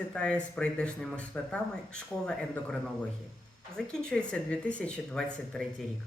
вітає з прийдешніми святами школа ендокринології. Закінчується 2023 рік.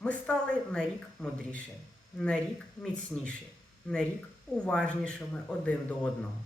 Ми стали на рік мудріше, на рік міцніше, на рік уважнішими один до одного.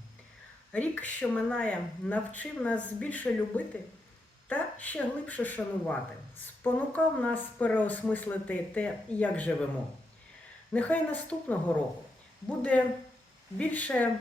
Рік, що минає, навчив нас більше любити та ще глибше шанувати, спонукав нас переосмислити те, як живемо. Нехай наступного року буде більше,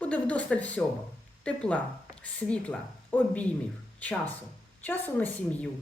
буде вдосталь всього: тепла, світла, обіймів, часу, часу на сім'ю,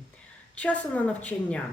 часу на навчання,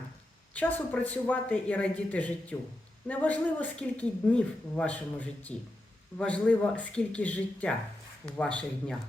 часу працювати і радіти життю. Неважливо, скільки днів в вашому житті, важливо, скільки життя в ваших днях.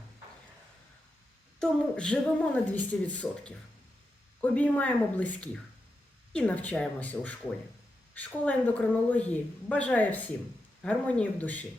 Тому живемо на 200%, обіймаємо близьких і навчаємося у школі. Школа ендокринології бажає всім гармонії в душі,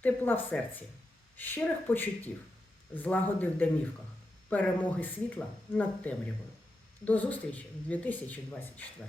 тепла в серці, щирих почуттів, злагоди в домівках, перемоги світла над темрявою. До зустрічі в 2024